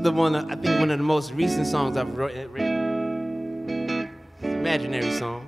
is the one I think one of the most recent songs I've eh, written. Imaginary song.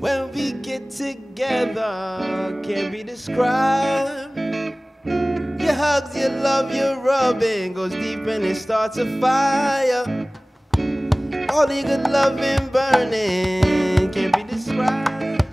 When we get together, can't be described. Hugs, your love, your rubbing goes deep and it starts a fire. All the good loving burning can't be described.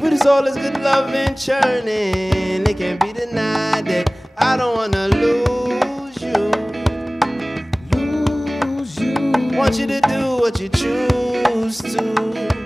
But it's all this good loving churning. It can't be denied that I don't wanna lose you. Lose you. Want you to do what you choose to.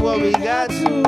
What we got to.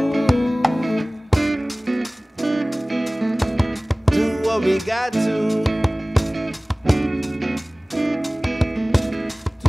Do what we got to.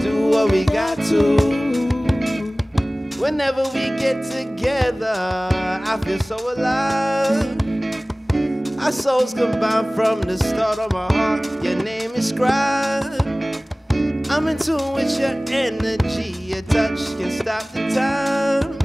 Do what we got to. Whenever we get together, I feel so alive. Our souls combine from the start of my heart. Your name is scribe. I'm in tune with your energy. Your touch can stop the time.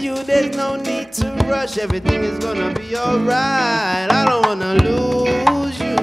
You, there's no need to rush. Everything is gonna be alright. I don't wanna lose you.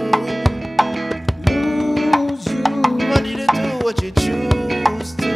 Lose you. Want you to do what you choose to.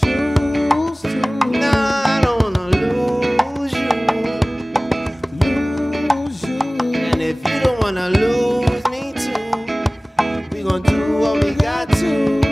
Choose to. Nah, I don't wanna lose you. Lose you. And if you don't wanna lose me too, we gon' do what we got to.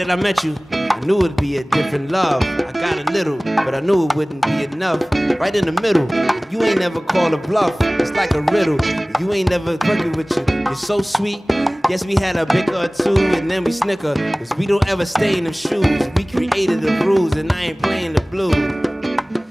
That I met you, I knew it'd be a different love. I got a little, but I knew it wouldn't be enough. Right in the middle, you ain't never called a bluff. It's like a riddle. You ain't never working with you. You're so sweet. Yes, we had a bicker or two, and then we snicker. Cause we don't ever stay in them shoes. We created the rules, and I ain't playing the blues.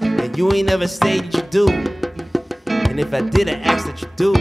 And you ain't never stayed, you do. And if I did, I ask that you do.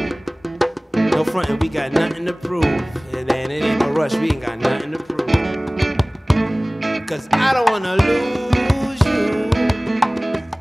No front, and we got nothing to prove. And then it ain't no rush, we ain't got nothing to prove. Cause I don't wanna lose you.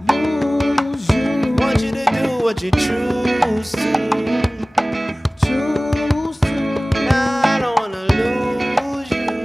Lose you. Want you to do what you choose to. Choose to. Now I don't wanna lose you.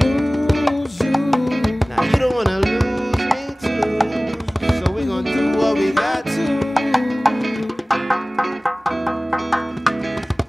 Lose you. Now you don't wanna lose me too. So we gonna do what we got to.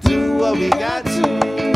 Do what we got to.